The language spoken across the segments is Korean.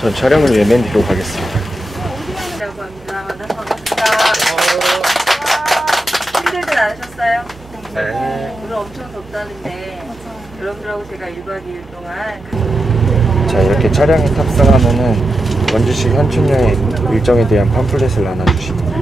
전 촬영을 위해 맨 뒤로 가겠습니다. 라고 합니다. 반갑습니다. 힘들진 않으셨어요? 네. 오늘 엄청 덥다는데 여러분들하고 제가 1박 2일 동안 자 이렇게 차량에 탑승하면은 원주시 현춘여행 일정에 대한 팜플렛을 나눠주십니다.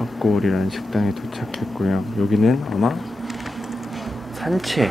헛골이라는 식당에 도착했고요. 여기는 아마 산채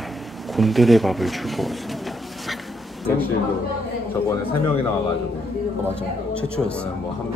곤드레 밥을 줄 것 같습니다. 쌤실도 저번에 세 명이 나 와가지고 어, 맞아. 최초였어. 이번에 뭐한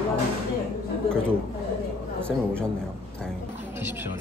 그래도 쌤이 오셨네요. 다행히. 드십시오.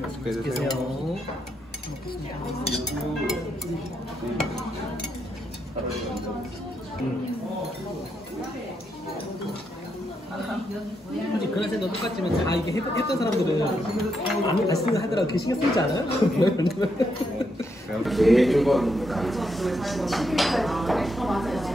맛있게 드세요. 솔직히 그날생도 똑같지만 다 이게 했, 했던 사람들은 아무 발생을 하더라도 그 신경 쓰지 않아요?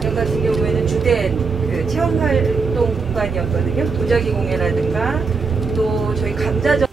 이런 같은 경우에는 주된 그 체험 활동 공간이었거든요. 도자기 공예라든가 또 저희 감자전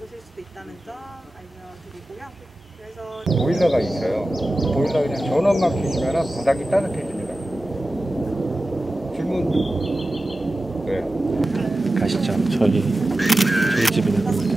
보실 수도 있다는 점 알려드리고요. 그래서 보일러가 있어요. 보일러 그냥 전원만 켜시면 바닥이 따뜻해집니다. 질문. 네. 가시죠. 저희 저희 집 있는 겁니다.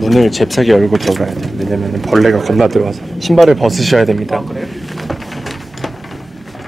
문을 잽싸게 열고 들어가야 돼요. 왜냐면 벌레가 겁나 들어와서 신발을 벗으셔야 됩니다.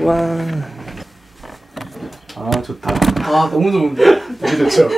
와. 아 좋다. 아 너무 좋은데? 되게 좋죠.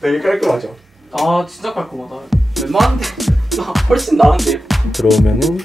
되게 깔끔하죠. 아 진짜 깔끔하다 웬만한 데 나 훨씬 나은데 들어오면은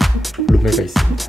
룸메가 있습니다.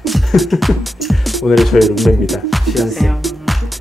오늘의 저의 룸메입니다. 시안 씨.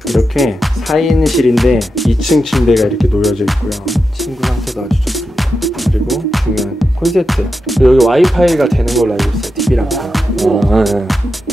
이렇게 4인실인데 2층 침대가 이렇게 놓여져 있고요. 친구 상태도 아주 좋습니다. 그리고 중요한 콘센트. 여기 와이파이가 되는 걸로 알고 있어요. TV랑 다. 어, 네.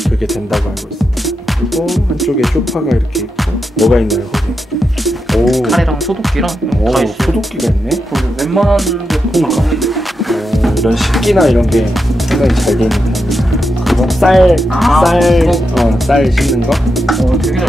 그게 된다고 알고 있습니다. 그리고 한쪽에 소파가 이렇게 있고 뭐가 있나요 거기? 오, 카레랑 소독기랑 오 소독기가 있네. 웬만한 데 그러니까. 어, 이런 식기나 이런 게 상당히 잘돼 있는 편입니다. 그거 쌀, 아, 쌀? 어, 쌀 씻는 거. 어 되게 잘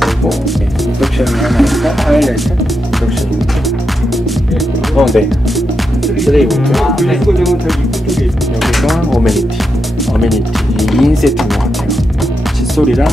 그리고 네, 인덕션이 하나 있고 하이라이트? 인덕션이 있고 어, 네. 쓰레기부터. 아, 네. 여기가 amenity. amenity. 2인 세트인 것 같아요. 칫솔이랑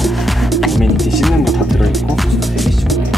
어메니티 씻는 거 다 들어있고. 되게 시원해.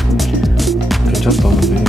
괜찮다 근데.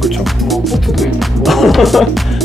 그쵸? 어 포트도 있고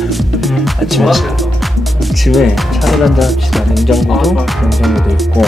아침에 아침에 차를 한잔 합시다 냉장고도 아, 좋아요. 냉장고도 있고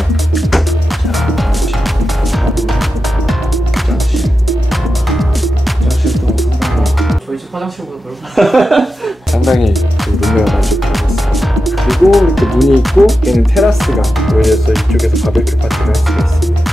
저희 집 화장실보다 넓어 상당히 그 룸메가 있습니다. 그리고 이렇게 문이 있고 얘는 테라스가 열려서 이쪽에서 바베큐 파티를 할 수가 있습니다.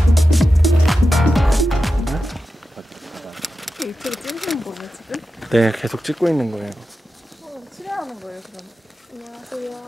유튜브 찍으시는 거예요 지금? 네, 계속 찍고 있는 거예요. 어, 출연하는 거예요 그럼? 안녕하세요.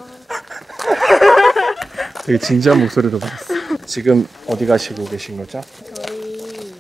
되게 진지한 목소리로 받았어. 지금 어디 가시고 계신 거죠? 저희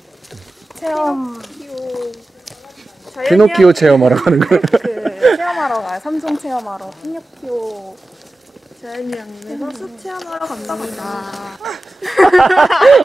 체험 피노키오 체험하러 가는 거예요. 그 체험하러 가요. 삼성 체험하러 피노키오 자연휴양림에서 숲 체험하러 갑니다.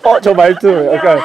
어, 저 말투 약간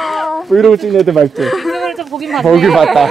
브이로그 찍는 애들 말투. 유튜브를 좀 보긴 봤네. 거기 봤다.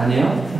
아니요.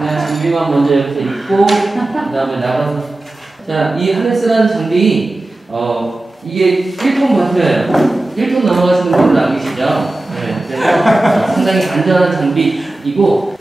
그냥 장비만 먼저 이렇게 입고 그 다음에 나가서 자, 이 하네스라는 장비 어 이게 1톤 버텨요. 1톤 넘어가시는 분들 안 계시죠? 네. 그래서 상당히 안전한 장비이고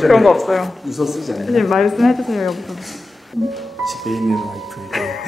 그런 거 없어요. 웃어 쓰지 않아요? 선생님 말씀해주세요 여기서. 집에 있는 와이프에게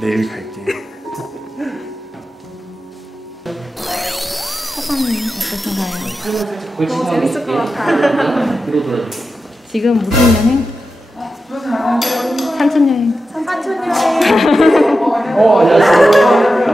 내일 갈게. 사장님 어떠신가요? 너무 재밌을 것 같아요. 지금 무슨 여행? 산천 여행.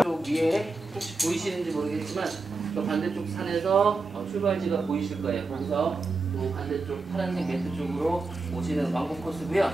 쪽 위에 혹시 보이시는지 모르겠지만 저 반대쪽 산에서 어, 출발지가 보이실 거예요. 거기서 또 반대쪽 파란색 매트 쪽으로 오시는 왕복 코스고요.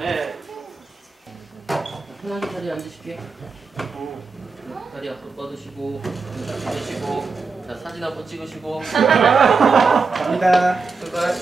네. 편하게 자리에 앉으실게. 다리 앞으로 뻗으시고 내쉬고 자 사진 한번 찍으시고 갑니다. 출발.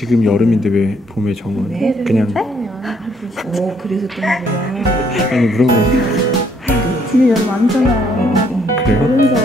지금 여름인데 왜 봄의 정원? 그냥 오 그래서 또 말이야. 아니 물어보 지금 여름 아니잖아요. 그래요? 여름에서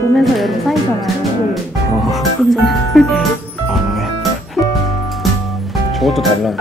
봄에서 여름 사이잖아요. 아, 아. 저것도 달라.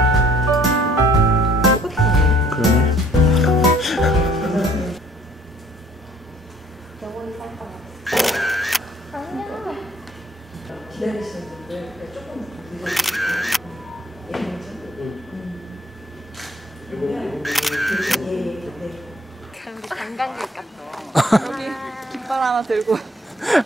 그러네. 깃발 하나 들고.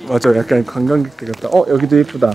맞아, 약간 관광객들 같다. 어, 여기도 예쁘다.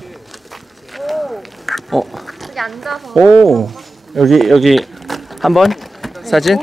어, 여기 앉아서. 오, 여기 여기 한번 사진.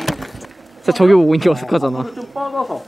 진짜 저기 보고 있는 게 어색하잖아. 좀 뻗어서.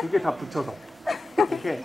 두 개 다 붙여서. 이렇게.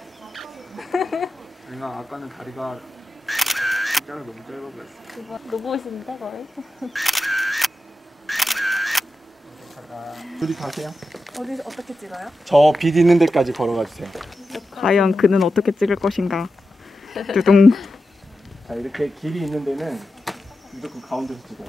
내가 아까는 다리가 진짜로 너무 짧아 보였어. 로봇인데 거의. 둘이 가세요. 어디 어떻게 찍어요? 저 빛 있는 데까지 걸어가 주세요. 과연 그는 어떻게 찍을 것인가? 두둥. 자, 이렇게 길이 있는 데는 무조건 가운데서 찍어요.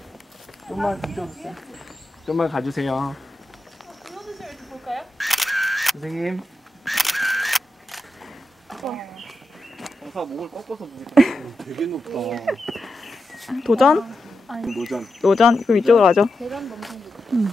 좀만 뒤져주세요. 좀만 가주세요. 선생님. 정사 목을 꺾어서 보겠다. 되게 높다. 도전? 노전. 도전? 그럼 이쪽으로 가죠. 음.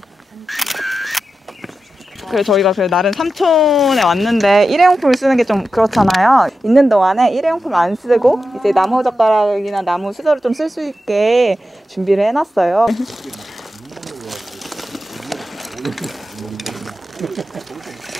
그래 저희가 그 나름 삼촌에 왔는데 일회용품을 쓰는 게 좀 그렇잖아요. 있는 동안에 일회용품 안 쓰고 이제 나무 젓가락이나 나무 수저를 좀 쓸 수 있게 준비를 해놨어요.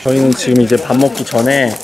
저희는 지금 이제 밥 먹기 전에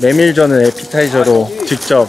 메밀전을 에피타이저로 직접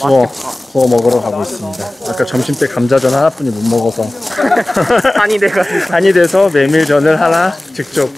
구워, 구워 먹으러 가고 있습니다. 아까 점심 때 감자전 하나뿐이 못 먹어서 돼가지고. 간이 돼서 메밀전을 하나 직접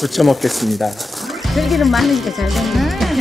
부쳐 먹겠습니다. 들기름 많으니까 잘 됐네.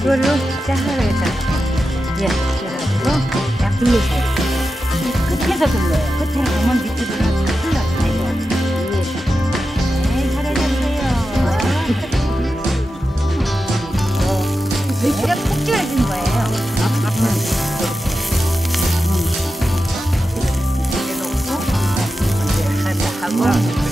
이거를 해서 예, 그래가지고 약 둘러주세요. 끝에서 둘러요. 끝에 보면 보면 다 둘러주세요. 네, 잘해주세요.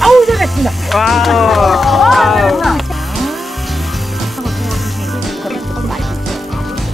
아우 잘했습니다. 와우.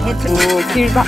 오, 길바.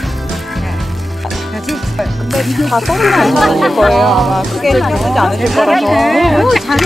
여기 근데 다 써는 안 써실 거예요. 아마 크게 쓰지 않으실 거라서. 오 잘해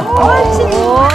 오,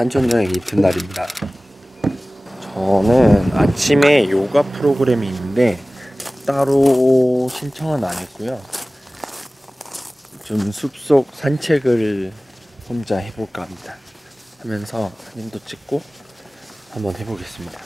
산촌 여행 이튿날입니다. 저는 아침에 요가 프로그램이 있는데 따로 신청은 안 했고요. 좀 숲속 산책을 혼자 해볼까 합니다. 하면서 사진도 찍고 한번 해보겠습니다.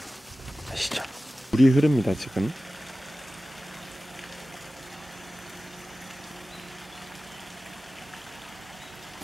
아시죠? 물이 흐릅니다 지금.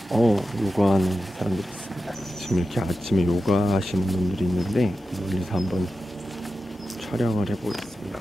어, 요가하는 사람들이 있습니다. 지금 이렇게 아침에 요가 하시는 분들이 있는데 멀리서 한번 촬영을 해보겠습니다.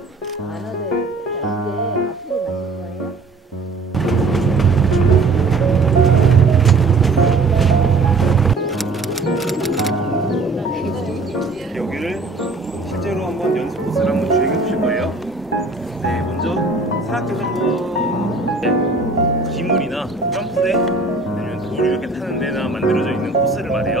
코스를 말해요.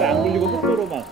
안 굴리고 속도로만.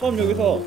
처음 여기서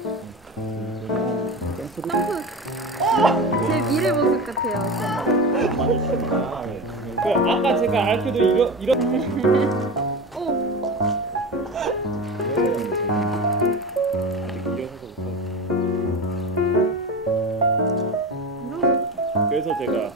제 미래 모습 같아요. 그 아까 제가 알 때도 이러 이런. 그래서 제가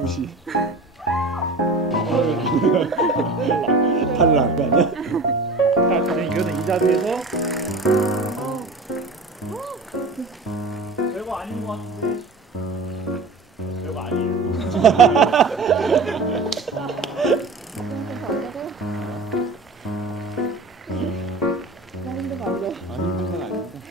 무시. 그 아니야? 자, 저는 이거는 이 자세에서 별거 아닌 것 같은데. 별거 아닌